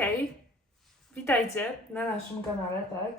hej! Witajcie na naszym kanale, tak?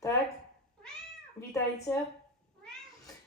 Tak? Witajcie!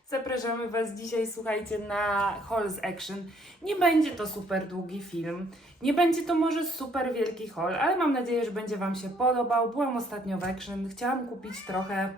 Zapraszamy Was dzisiaj, słuchajcie, na Haul z Action. Nie będzie to super długi film, nie będzie to może super wielki haul, ale mam nadzieję, że będzie Wam się podobał. Byłam ostatnio w Action, chciałam kupić trochę...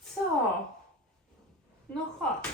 Co? No chodź.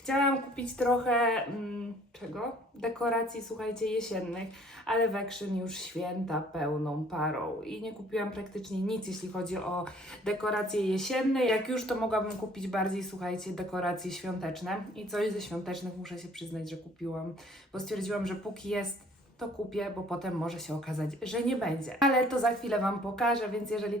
Chciałam kupić trochę mm, czego? Dekoracji, słuchajcie, jesiennych, ale w Action już święta pełną parą i nie kupiłam praktycznie nic, jeśli chodzi o dekoracje jesienne. Jak już, to mogłabym kupić bardziej, słuchajcie, dekoracje świąteczne i coś ze świątecznych muszę się przyznać, że kupiłam, bo stwierdziłam, że póki jest to kupię, bo potem może się okazać, że nie będzie. Ale to za chwilę Wam pokażę, więc jeżeli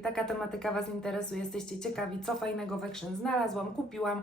taka tematyka Was interesuje, jesteście ciekawi, co fajnego w Action znalazłam, kupiłam,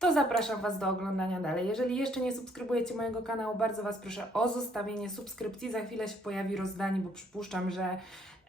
to zapraszam Was do oglądania dalej. Jeżeli jeszcze nie subskrybujecie mojego kanału, bardzo Was proszę o zostawienie subskrypcji. Za chwilę się pojawi rozdanie, bo przypuszczam, że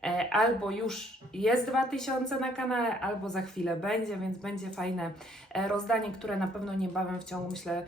e, albo już jest 2000 na kanale, albo za chwilę będzie, więc będzie fajne e, rozdanie, które na pewno niebawem w ciągu, myślę,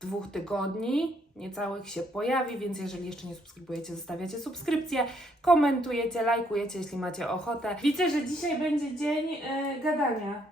dwóch tygodni niecałych się pojawi, więc jeżeli jeszcze nie subskrybujecie, zostawiacie subskrypcję, komentujecie, lajkujecie, jeśli macie ochotę. Widzę, że dzisiaj będzie dzień e, gadania.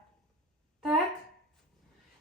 Tak?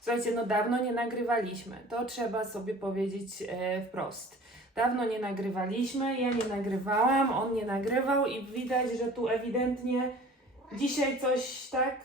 Słuchajcie, no dawno nie nagrywaliśmy. To trzeba sobie powiedzieć e, wprost. Dawno nie nagrywaliśmy, ja nie nagrywałam, on nie nagrywał i widać, że tu ewidentnie dzisiaj coś tak.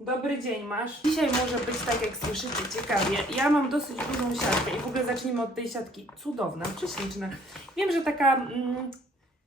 Dobry dzień masz. Dzisiaj może być tak, jak słyszycie, ciekawie. Ja mam dosyć dużą siatkę i w ogóle zacznijmy od tej siatki. Cudowna, prześliczna. Wiem, że taka. Mm,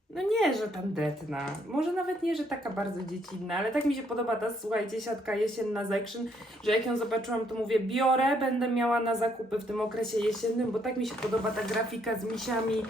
no nie, że tandetna. Może nawet nie, że taka bardzo dziecinna, ale tak mi się podoba ta, słuchajcie, siatka jesienna z Action, że jak ją zobaczyłam, to mówię, biorę, będę miała na zakupy w tym okresie jesiennym, bo tak mi się podoba ta grafika z misiami,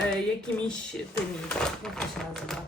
e, jakimiś tymi, jak to się nazywa?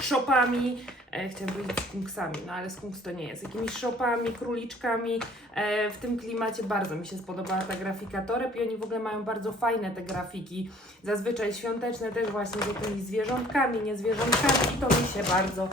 Szopami, e, chciałam powiedzieć skunksami, no ale skunks to nie jest, jakimiś szopami, króliczkami, e, w tym klimacie bardzo mi się spodobała ta grafika toreb i oni w ogóle mają bardzo fajne te grafiki, zazwyczaj świąteczne też właśnie z jakimiś zwierzątkami, nie zwierzątkami i to mi się bardzo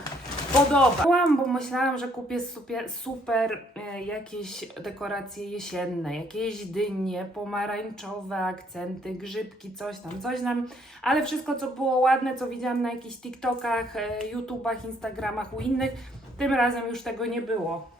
podoba. Byłam, bo myślałam, że kupię super, super e, jakieś dekoracje jesienne, jakieś dynie, pomarańczowe akcenty, grzybki, coś tam, coś tam, ale wszystko co było ładne, co widziałam na jakichś TikTokach, e, YouTubach, Instagramach u innych, tym razem już tego nie było.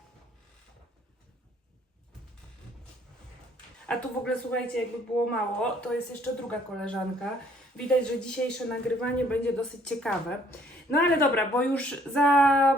A tu w ogóle słuchajcie, jakby było mało, to jest jeszcze druga koleżanka. Widać, że dzisiejsze nagrywanie będzie dosyć ciekawe. No ale dobra, bo już za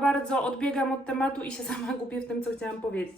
bardzo odbiegam od tematu i się sama gubię w tym, co chciałam powiedzieć.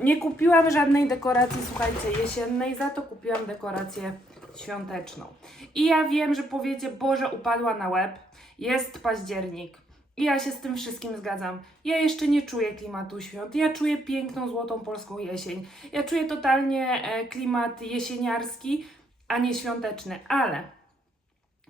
Nie kupiłam żadnej dekoracji, słuchajcie, jesiennej, za to kupiłam dekorację świąteczną. I ja wiem, że powiecie, Boże, upadła na łeb, jest październik. I ja się z tym wszystkim zgadzam. Ja jeszcze nie czuję klimatu świąt. Ja czuję piękną, złotą polską jesień. Ja czuję totalnie e, klimat jesieniarski, a nie świąteczny. Ale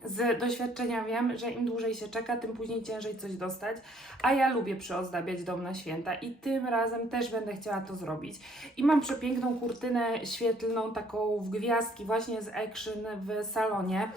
z doświadczenia wiem, że im dłużej się czeka, tym później ciężej coś dostać. A ja lubię przyozdabiać dom na święta i tym razem też będę chciała to zrobić. I mam przepiękną kurtynę świetlną, taką w gwiazdki, właśnie z Action w salonie.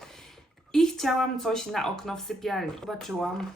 I chciałam coś na okno w sypialni. Zobaczyłam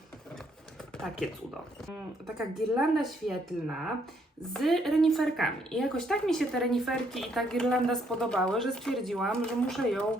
takie cudo. Mm, Taka girlanda świetlna z reniferkami. I jakoś tak mi się te reniferki i ta girlanda spodobały, że stwierdziłam, że muszę ją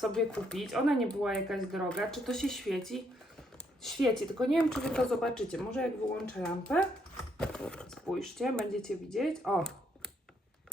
sobie kupić. Ona nie była jakaś droga. Czy to się świeci? Świeci, tylko nie wiem, czy wy to zobaczycie. Może jak wyłączę lampę, spójrzcie, będziecie widzieć. O,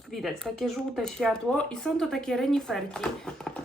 widać takie żółte światło i są to takie reniferki.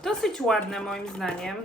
Dosyć ładne moim zdaniem.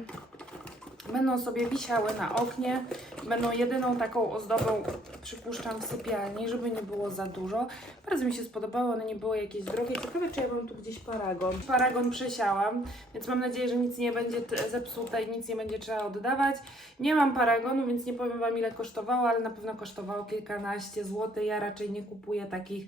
Będą sobie wisiały na oknie. Będą jedyną taką ozdobą, przypuszczam, w sypialni, żeby nie było za dużo. Bardzo mi się spodobały, one nie były jakieś drogie. Ciekawe, czy ja mam tu gdzieś paragon. Paragon przesiałam, więc mam nadzieję, że nic nie będzie zepsute i nic nie będzie trzeba oddawać. Nie mam paragonu, więc nie powiem Wam ile kosztowało, ale na pewno kosztowało kilkanaście złotych. Ja raczej nie kupuję takich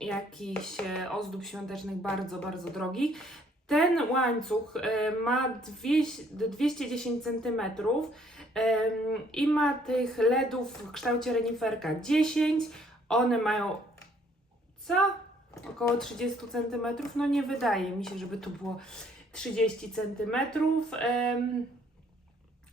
jakichś e, ozdób świątecznych bardzo, bardzo drogich. Ten łańcuch e, ma 200, 210 cm i ma tych LEDów w kształcie reniferka 10. One mają co? Około 30 cm. No nie wydaje mi się, żeby to było 30 cm.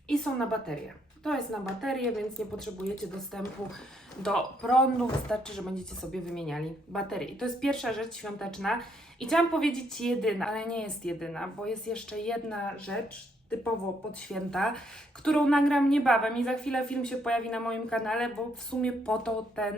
I są na baterię. To jest na baterię, więc nie potrzebujecie dostępu do prądu. Wystarczy, że będziecie sobie wymieniali baterię. I to jest pierwsza rzecz świąteczna. I chciałam powiedzieć jedyna, ale nie jest jedyna, bo jest jeszcze jedna rzecz typowo pod święta, którą nagram niebawem i za chwilę film się pojawi na moim kanale, bo w sumie po to ten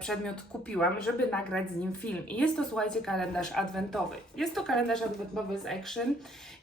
przedmiot kupiłam, żeby nagrać z nim film. I jest to, słuchajcie, kalendarz adwentowy. Jest to kalendarz adwentowy z Action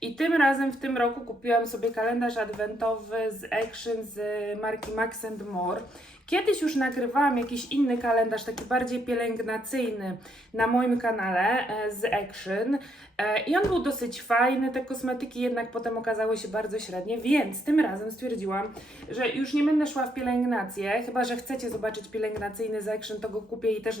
i tym razem w tym roku kupiłam sobie kalendarz adwentowy z Action z marki Max More. Kiedyś już nagrywałam jakiś inny kalendarz, taki bardziej pielęgnacyjny na moim kanale e, z Action e, i on był dosyć fajny, te kosmetyki jednak potem okazały się bardzo średnie, więc tym razem stwierdziłam, że już nie będę szła w pielęgnację, chyba że chcecie zobaczyć pielęgnacyjny z Action, to go kupię i też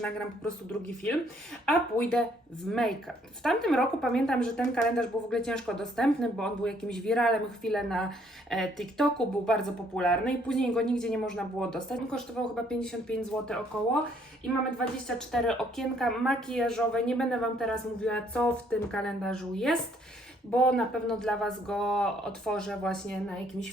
nagram po prostu drugi film, a pójdę w make-up. W tamtym roku pamiętam, że ten kalendarz był w ogóle ciężko dostępny, bo on był jakimś wiralem chwilę na e, TikToku, był bardzo popularny i później go nigdzie nie można było dostać. Kosztował chyba 55 zł około i mamy 24 okienka makijażowe. Nie będę Wam teraz mówiła, co w tym kalendarzu jest, bo na pewno dla Was go otworzę właśnie na jakimś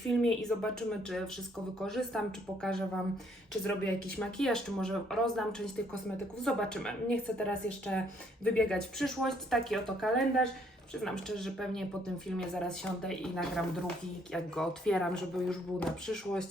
filmie i zobaczymy, czy wszystko wykorzystam, czy pokażę Wam, czy zrobię jakiś makijaż, czy może rozdam część tych kosmetyków. Zobaczymy. Nie chcę teraz jeszcze wybiegać w przyszłość. Taki oto kalendarz. Przyznam szczerze, że pewnie po tym filmie zaraz siądę i nagram drugi, jak go otwieram, żeby już był na przyszłość.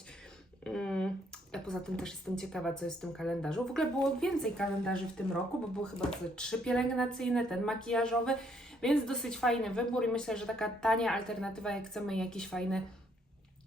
Mm, poza tym też jestem ciekawa, co jest w tym kalendarzu. W ogóle było więcej kalendarzy w tym roku, bo były chyba trzy pielęgnacyjne, ten makijażowy, więc dosyć fajny wybór i myślę, że taka tania alternatywa, jak chcemy jakiś fajny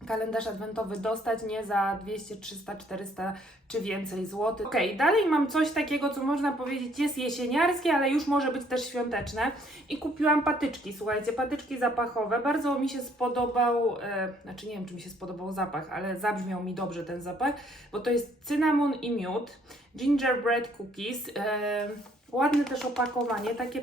kalendarz adwentowy dostać, nie za 200, 300, 400 czy więcej złotych. Ok, dalej mam coś takiego, co można powiedzieć jest jesieniarskie, ale już może być też świąteczne. I kupiłam patyczki, słuchajcie, patyczki zapachowe. Bardzo mi się spodobał, e, znaczy nie wiem, czy mi się spodobał zapach, ale zabrzmiał mi dobrze ten zapach, bo to jest cynamon i miód, gingerbread cookies. E, ładne też opakowanie, takie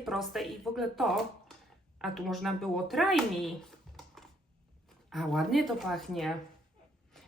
proste i w ogóle to, a tu można było try me. A ładnie to pachnie.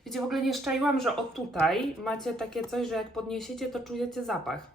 Wiecie, w ogóle nie szczaiłam, że o tutaj macie takie coś, że jak podniesiecie, to czujecie zapach.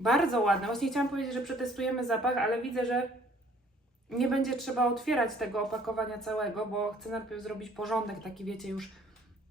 Bardzo ładne. Właśnie chciałam powiedzieć, że przetestujemy zapach, ale widzę, że nie będzie trzeba otwierać tego opakowania całego, bo chcę najpierw zrobić porządek, taki wiecie, już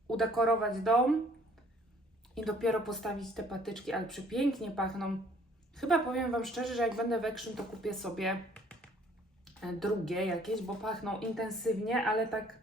udekorować dom i dopiero postawić te patyczki, ale przepięknie pachną. Chyba powiem Wam szczerze, że jak będę w Action, to kupię sobie drugie jakieś, bo pachną intensywnie, ale tak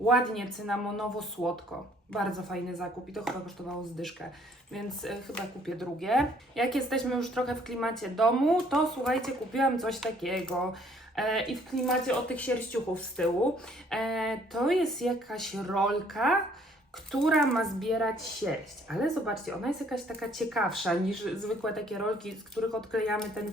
ładnie cynamonowo-słodko. Bardzo fajny zakup i to chyba kosztowało zdyszkę, więc y, chyba kupię drugie. Jak jesteśmy już trochę w klimacie domu, to słuchajcie, kupiłam coś takiego e, i w klimacie o tych sierściuchów z tyłu. E, to jest jakaś rolka, która ma zbierać sierść, ale zobaczcie, ona jest jakaś taka ciekawsza niż zwykłe takie rolki, z których odklejamy ten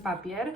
papier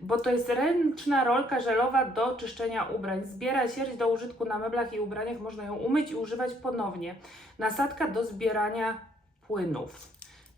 bo to jest ręczna rolka żelowa do czyszczenia ubrań. Zbiera sierść do użytku na meblach i ubraniach, można ją umyć i używać ponownie. Nasadka do zbierania płynów,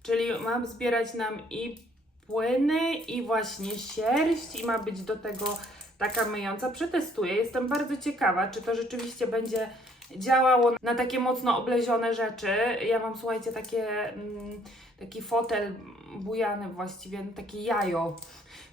czyli ma zbierać nam i płyny, i właśnie sierść, i ma być do tego taka myjąca. Przetestuję, jestem bardzo ciekawa, czy to rzeczywiście będzie działało na takie mocno oblezione rzeczy. Ja mam, słuchajcie, takie, mm, taki fotel bujany właściwie, takie jajo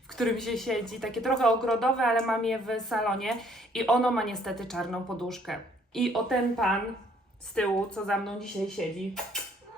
w którym się siedzi, takie trochę ogrodowe, ale mam je w salonie i ono ma niestety czarną poduszkę. I o ten pan z tyłu, co za mną dzisiaj siedzi,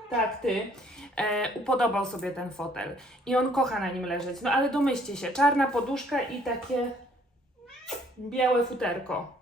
tak ty, e, upodobał sobie ten fotel i on kocha na nim leżeć. No ale domyślcie się, czarna poduszka i takie białe futerko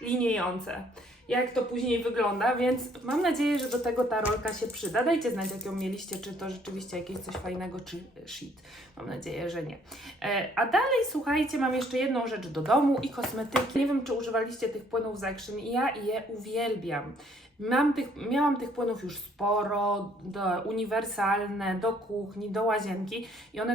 liniejące. Jak to później wygląda, więc mam nadzieję, że do tego ta rolka się przyda. Dajcie znać, jak ją mieliście, czy to rzeczywiście jakieś coś fajnego, czy shit. Mam nadzieję, że nie. E, a dalej, słuchajcie, mam jeszcze jedną rzecz do domu i kosmetyki. Nie wiem, czy używaliście tych płynów z Action. Ja je uwielbiam. Mam tych, miałam tych płynów już sporo, do, uniwersalne, do kuchni, do łazienki i one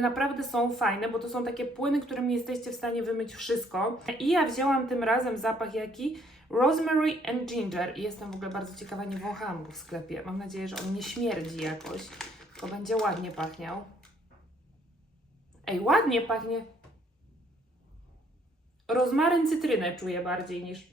naprawdę są fajne, bo to są takie płyny, którymi jesteście w stanie wymyć wszystko. I ja wzięłam tym razem zapach jaki? Rosemary and Ginger i jestem w ogóle bardzo ciekawa, nie wąchałam go w sklepie. Mam nadzieję, że on nie śmierdzi jakoś, tylko będzie ładnie pachniał. Ej, ładnie pachnie. Rozmaryn cytrynę czuję bardziej niż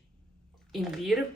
imbir,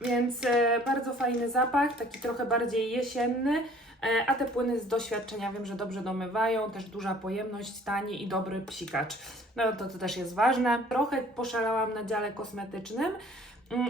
więc e, bardzo fajny zapach, taki trochę bardziej jesienny, e, a te płyny z doświadczenia wiem, że dobrze domywają, też duża pojemność, tani i dobry psikacz. No to, to też jest ważne. Trochę poszalałam na dziale kosmetycznym,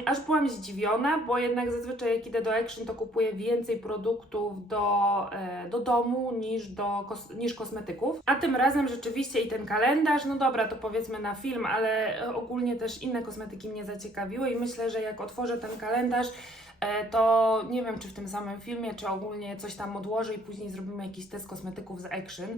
Aż byłam zdziwiona, bo jednak zazwyczaj jak idę do Action, to kupuję więcej produktów do, e, do domu niż, do, niż kosmetyków. A tym razem rzeczywiście i ten kalendarz, no dobra, to powiedzmy na film, ale ogólnie też inne kosmetyki mnie zaciekawiły i myślę, że jak otworzę ten kalendarz, e, to nie wiem, czy w tym samym filmie, czy ogólnie coś tam odłożę i później zrobimy jakiś test kosmetyków z Action,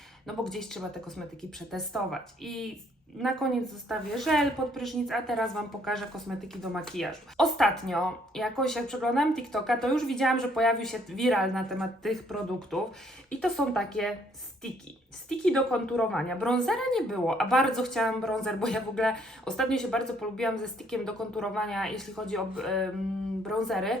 no bo gdzieś trzeba te kosmetyki przetestować. I na koniec zostawię żel pod prysznic, a teraz Wam pokażę kosmetyki do makijażu. Ostatnio, jakoś jak przeglądałam TikToka, to już widziałam, że pojawił się viral na temat tych produktów i to są takie sticky. Sticky do konturowania. Bronzera nie było, a bardzo chciałam bronzer, bo ja w ogóle ostatnio się bardzo polubiłam ze stickiem do konturowania, jeśli chodzi o ym, bronzery.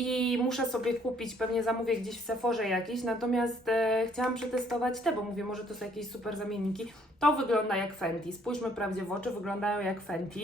I muszę sobie kupić, pewnie zamówię gdzieś w Sephorze jakiś, natomiast e, chciałam przetestować te, bo mówię, może to są jakieś super zamienniki. To wygląda jak Fenty. Spójrzmy prawdzie w oczy, wyglądają jak Fenty.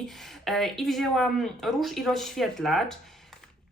E, I wzięłam róż i rozświetlacz.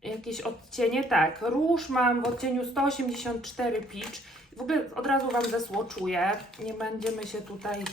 Jakieś odcienie, tak. Róż mam w odcieniu 184 Peach. W ogóle od razu Wam zesłoczuję. Nie będziemy się tutaj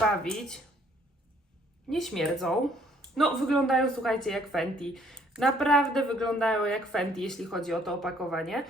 bawić. Nie śmierdzą. No, wyglądają, słuchajcie, jak Fenty. Naprawdę wyglądają jak Fenty, jeśli chodzi o to opakowanie.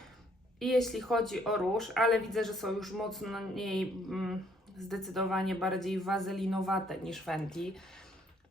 I jeśli chodzi o róż, ale widzę, że są już mocno mniej, mm, zdecydowanie bardziej wazelinowate niż Fenty.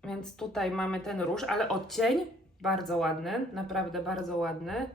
Więc tutaj mamy ten róż, ale odcień bardzo ładny, naprawdę bardzo ładny.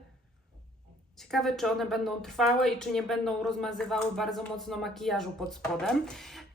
Ciekawe, czy one będą trwałe i czy nie będą rozmazywały bardzo mocno makijażu pod spodem.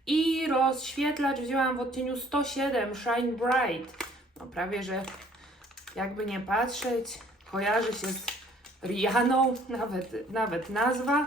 I rozświetlacz wzięłam w odcieniu 107 Shine Bright. No prawie, że jakby nie patrzeć, kojarzy się z Rihanną, nawet, nawet nazwa.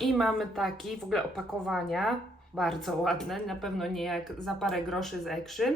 I mamy taki w ogóle opakowania, bardzo ładne, na pewno nie jak za parę groszy z Action.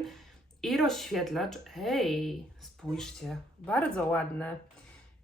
I rozświetlacz, hej, spójrzcie, bardzo ładne.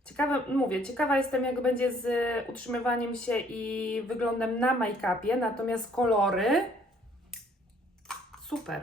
Ciekawe, mówię, ciekawa jestem jak będzie z utrzymywaniem się i wyglądem na make-upie, natomiast kolory super.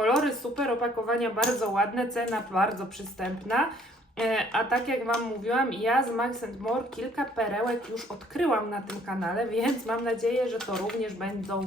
Kolory super, opakowania bardzo ładne, cena bardzo przystępna. E, A tak jak Wam mówiłam, ja z Max More kilka perełek już odkryłam na tym kanale, więc mam nadzieję, że to również będą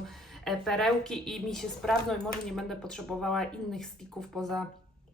e, perełki i mi się sprawdzą i może nie będę potrzebowała innych sticków poza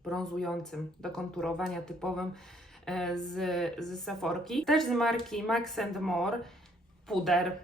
brązującym do konturowania typowym e, z, z Sephorki. Też z marki Max More puder.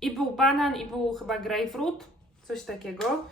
I był banan i był chyba grapefruit, coś takiego.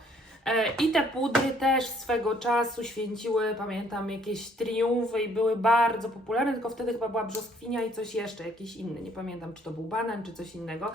E, I te pudry też swego czasu święciły, pamiętam, jakieś triumfy i były bardzo popularne, tylko wtedy chyba była brzoskwinia i coś jeszcze, jakiś inny. Nie pamiętam, czy to był banan, czy coś innego.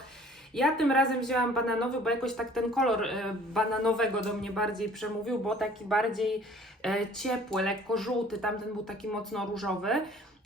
Ja tym razem wzięłam bananowy, bo jakoś tak ten kolor e, bananowego do mnie bardziej przemówił, bo taki bardziej e, ciepły, lekko żółty, tamten był taki mocno różowy.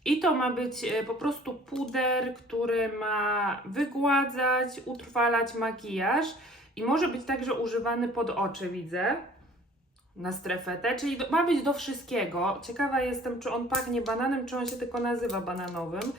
I to ma być po prostu puder, który ma wygładzać, utrwalać makijaż. I może być także używany pod oczy, widzę, na strefę T, czyli do, ma być do wszystkiego. Ciekawa jestem, czy on pachnie bananem, czy on się tylko nazywa bananowym.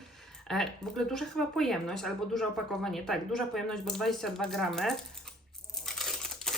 E, w ogóle duża chyba pojemność, albo duże opakowanie. Tak, duża pojemność, bo 22 gramy.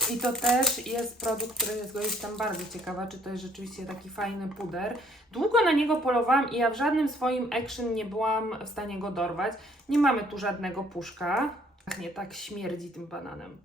I to też jest produkt, który jest, jestem bardzo ciekawa, czy to jest rzeczywiście taki fajny puder. Długo na niego polowałam i ja w żadnym swoim action nie byłam w stanie go dorwać. Nie mamy tu żadnego puszka. Nie tak śmierdzi tym bananem.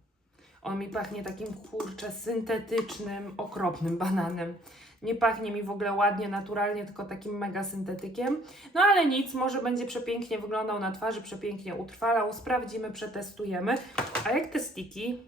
On mi pachnie takim kurczę syntetycznym, okropnym bananem. Nie pachnie mi w ogóle ładnie, naturalnie, tylko takim mega syntetykiem. No ale nic, może będzie przepięknie wyglądał na twarzy, przepięknie utrwalał. Sprawdzimy, przetestujemy. A jak te stiki?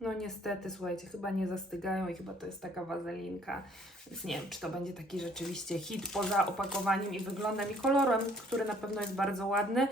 No niestety, słuchajcie, chyba nie zastygają i chyba to jest taka wazelinka. Więc nie wiem, czy to będzie taki rzeczywiście hit poza opakowaniem i wyglądem i kolorem, który na pewno jest bardzo ładny.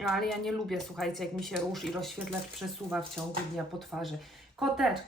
No, ale ja nie lubię, słuchajcie, jak mi się róż i rozświetlacz przesuwa w ciągu dnia po twarzy. Kotek,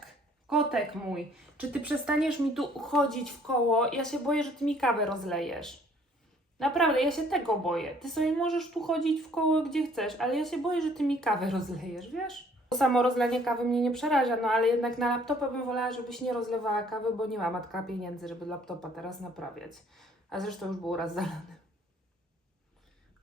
kotek mój, czy ty przestaniesz mi tu chodzić w koło? Ja się boję, że ty mi kawę rozlejesz. Naprawdę, ja się tego boję. Ty sobie możesz tu chodzić w koło gdzie chcesz, ale ja się boję, że ty mi kawę rozlejesz, wiesz? To samo rozlanie kawy mnie nie przeraża, no ale jednak na laptopa bym wolała, żebyś nie rozlewała kawy, bo nie ma matka pieniędzy, żeby laptopa teraz naprawiać. A zresztą już był raz zalany.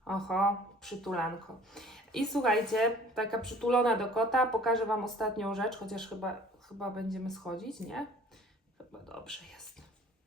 Oho, przytulanko. I słuchajcie, taka przytulona do kota, pokażę Wam ostatnią rzecz, chociaż chyba, chyba będziemy schodzić, nie? Chyba dobrze jest.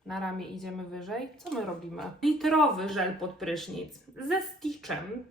Na ramię idziemy wyżej. Co my robimy? Litrowy żel pod prysznic ze Stitchem.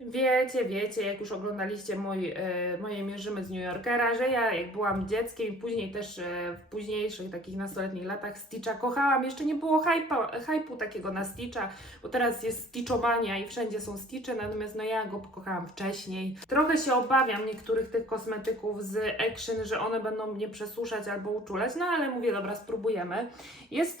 Wiecie, wiecie, jak już oglądaliście mój, e, moje mierzymy z New Yorkera, że ja jak byłam dzieckiem później też e, w późniejszych takich nastoletnich latach Stitcha kochałam. Jeszcze nie było hypa, takiego na Stitcha, bo teraz jest Stitchomania i wszędzie są Stitche, natomiast no ja go pokochałam wcześniej. Trochę się obawiam niektórych tych kosmetyków z Action, że one będą mnie przesuszać albo uczulać, no ale mówię, dobra, spróbujemy. Jest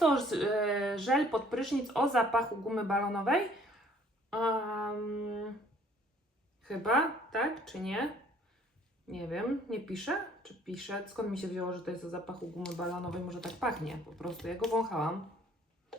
to e, żel pod prysznic o zapachu gumy balonowej. Um, chyba, tak czy nie? Nie wiem, nie pisze? Czy pisze? Skąd mi się wzięło, że to jest o zapachu gumy balonowej? Może tak pachnie po prostu. Ja go wąchałam.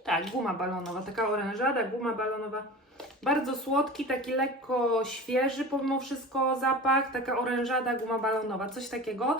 Tak, guma balonowa, taka orężada, guma balonowa. Bardzo słodki, taki lekko świeży pomimo wszystko zapach, taka orężada, guma balonowa, coś takiego.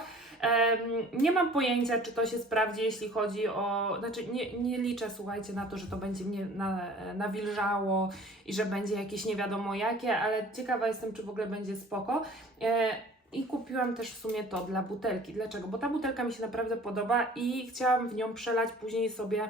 Nie mam pojęcia, czy to się sprawdzi, jeśli chodzi o. Znaczy, nie, nie liczę, słuchajcie, na to, że to będzie mnie na, nawilżało i że będzie jakieś nie wiadomo jakie, ale ciekawa jestem, czy w ogóle będzie spoko. E, I kupiłam też w sumie to dla butelki. Dlaczego? Bo ta butelka mi się naprawdę podoba i chciałam w nią przelać później sobie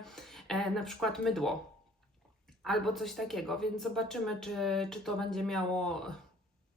e, na przykład mydło albo coś takiego, więc zobaczymy, czy, czy to będzie miało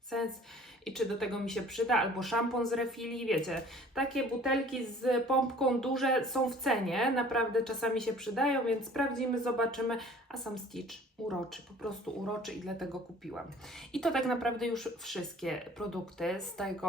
sens i czy do tego mi się przyda, albo szampon z refili, wiecie, takie butelki z pompką duże są w cenie, naprawdę czasami się przydają, więc sprawdzimy, zobaczymy, a sam Stitch uroczy, po prostu uroczy i dlatego kupiłam. I to tak naprawdę już wszystkie produkty z tego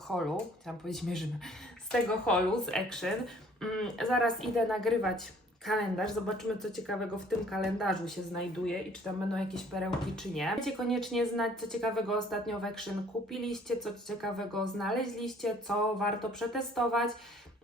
holu, chciałam powiedzieć mierzymy, z tego holu, z Action. Mm, zaraz idę nagrywać kalendarz. Zobaczymy, co ciekawego w tym kalendarzu się znajduje i czy tam będą jakieś perełki, czy nie. Będziecie koniecznie znać, co ciekawego ostatnio w Action kupiliście, co ciekawego znaleźliście, co warto przetestować.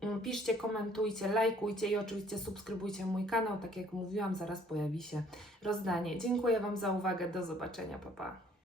Mm, Piszcie, komentujcie, lajkujcie i oczywiście subskrybujcie mój kanał. Tak jak mówiłam, zaraz pojawi się rozdanie. Dziękuję Wam za uwagę. Do zobaczenia. Pa, pa.